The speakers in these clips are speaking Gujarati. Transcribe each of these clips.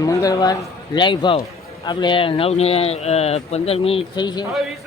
મંગળવાર લાઈવ ભાવ આપણે નવને ને પંદર મિનિટ થઈ છે વીસ વીસ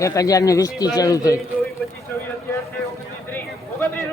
એક હજાર ને થઈ ત્રીસ, ઓગણત્રીસ ત્રીસ. ઓગણત્રીસ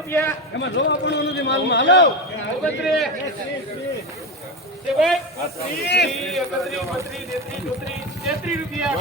રૂપિયા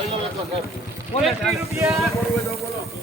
રૂપિયા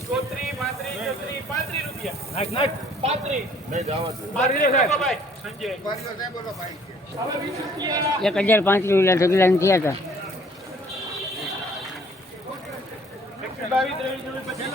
પાંત્રીસ પાંત્રીસ રૂપિયા પાંત્રીસ ભાઈ સંજય એક હજાર પાંચ રૂપિયા ઢગલા થયા હતા. બાવીસ ત્રેવીસ પચીસ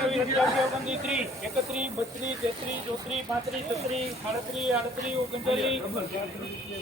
ત્રીસ એકત્રીસ બત્રીસ તેત્રીસ ચોત્રીસ પાંત્રીસ છત્રીસ સાડત્રીસ આડત્રીસ ઓગણચાલીસ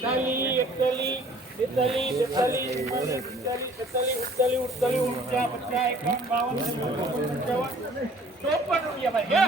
ચાલીસ એકતાલીસ બેતાલીસ બાવન પંચાવન ચોપન રૂપિયા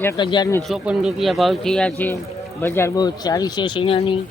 એક હજાર ને ચોપન રૂપિયા ભાવ થયા છે બજાર બહુ સારી છે શીણાની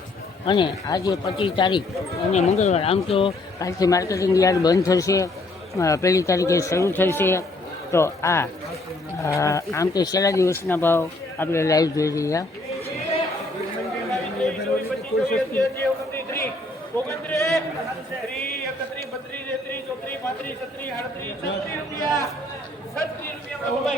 અને આજે પચીસ તારીખ અને મંગળવાર આમ તો કાલથી માર્કેટિંગ યાર્ડ બંધ થશે પહેલી તારીખે શરૂ થશે તો આ આમ તો છેલ્લા દિવસના ભાવ આપણે લાઈવ જોઈ રહ્યા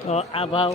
તો આ ભાવ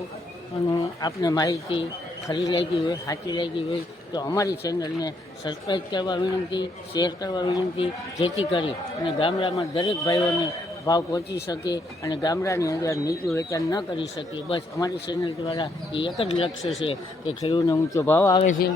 આપને માહિતી ખરી લાગી હોય સાચી લાગી હોય તો અમારી ચેનલને સબસ્ક્રાઈબ કરવા વિનંતી શેર કરવા વિનંતી, જેથી કરી અને ગામડામાં દરેક ભાઈઓને ભાવ પહોંચી શકે અને ગામડાની અંદર નીચું વેચાણ ન કરી શકે. બસ અમારી ચેનલ દ્વારા એ એક જ લક્ષ્ય છે કે ખેડૂતને ઊંચો ભાવ આવે છે.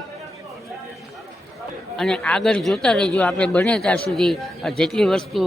અને આગળ જોતા રહેજો, આપણે બને ત્યાં સુધી જેટલી વસ્તુ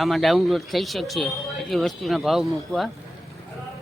આમાં ડાઉનલોડ થઈ શકશે, એટલી વસ્તુના ભાવ મૂકવા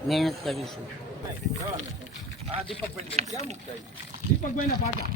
મહેનત કરીશું. દીપકભાઈ ના પાટા.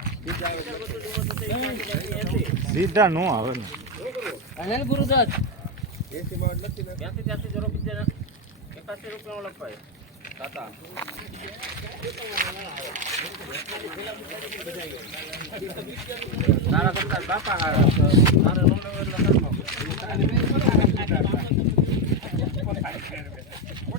સીધા નો આવે ને. અનિલ ગુરુદત્ત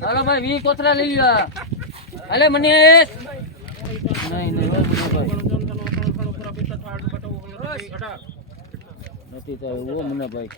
હાલો ભાઈ વી કોથરા લઈ લો અલે મને નહીં નહીં મનીષભાઈ. નથી તો ઓ મને ભાઈ.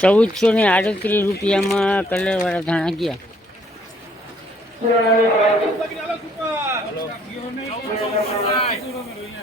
ચૌદસો ને આડત્રીસ રૂપિયામાં કલરવાળા ધાણા ગયા.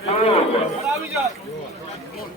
કેદી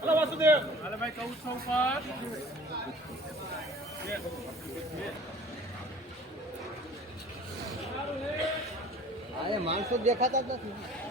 હલો વાસુદેવ હાલે ભાઈ ચૌદસો ઉપર માણસો દેખાતા જ નથી.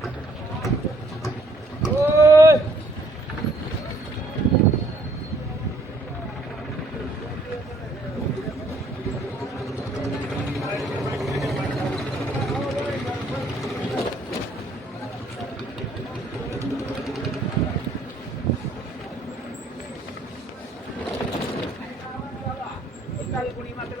Thank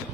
you.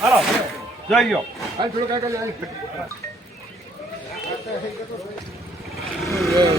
હાલો જઈ ગયો.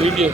વીડિયો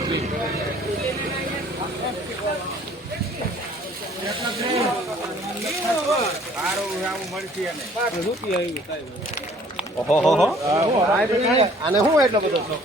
આને શું એટલો બધો શોખ?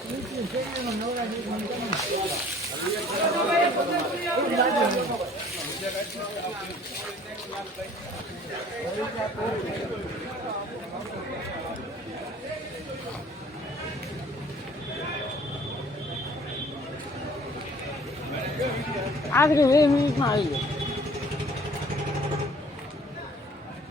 આગળ વીસ મિનિટમાં આવી જાય.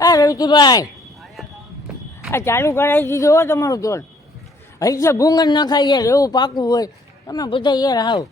હા રવિતુભાઈ આ ચાલુ કરાવી દીધું તમારું દોડ હજી છે ન ખાઈ યાર એવું પાકું હોય. તમે બધા યાર આવો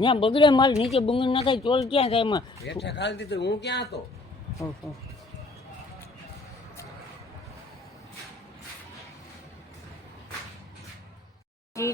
ત્યાં બગડે માલ નીચે બુંગન ના થાય ચોલ ક્યાં થાય એમાં? હેઠે ખાલી દીધું હું ક્યાં હતો?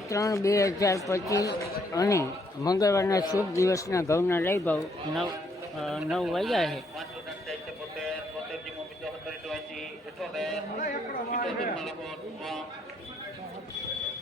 ત્રણ બે હજાર પચીસ અને મંગળવારના શુભ દિવસના ઘઉંના લઈ ભાવ નવ નવ વાગ્યા છે.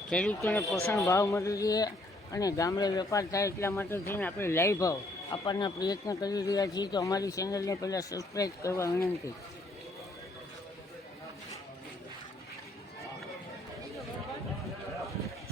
ખેડૂતોને પોષણ ભાવ મળી રહે. અને ગામડે વેપાર થાય એટલા માટે થઈને આપણે લાઈવ ભાવ આપવાના પ્રયત્ન કરી રહ્યા છીએ તો અમારી ચેનલને પહેલાં સબસ્ક્રાઈબ કરવા વિનંતી.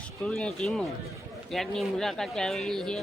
સ્કૂલની ટીમો યાદની મુલાકાતે આવેલી છે.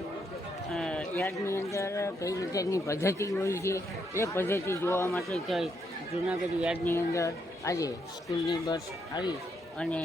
યાદની અંદર કઈ રીતેની પદ્ધતિ હોય છે, એ પદ્ધતિ જોવા માટે થઈ. જુનાગઢ યાદની અંદર આજે સ્કૂલની બસ આવી અને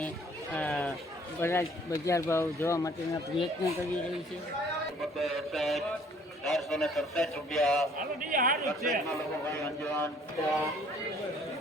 બધા બજાર ભાવ જોવા માટેના પ્રયત્ન કરી રહી છે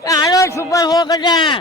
હાલો સુપર હો કદા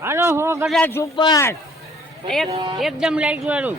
હાલો હો કદા સુપર એક એકદમ લાઈટ વાળું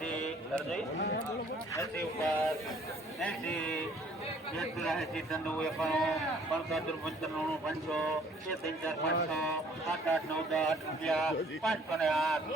હાલો મુકેશ ઉપર હાલો સુનિલ. જુઓ, જુઓ, જુઓ, સુનિલ જુઓ. પાંચસો. ને આઠ.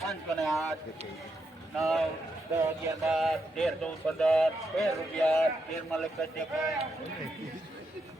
પાંચસો ને આઠ. નવ દસ અગિયાર બાર. તેર ચૌદ પંદર. તેર રૂપિયા. તેરમાં લખી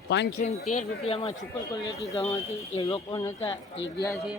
પાંચસો ને તેર રૂપિયામાં સુપર ક્વોલિટી ઘઉં હતી. એ લોકો નહોતા એ ગયા છે.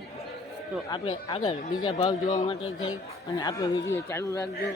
તો આપણે આગળ બીજા ભાવ જોવા માટે થઈ અને આપણો વીડિયો ચાલુ રાખજો.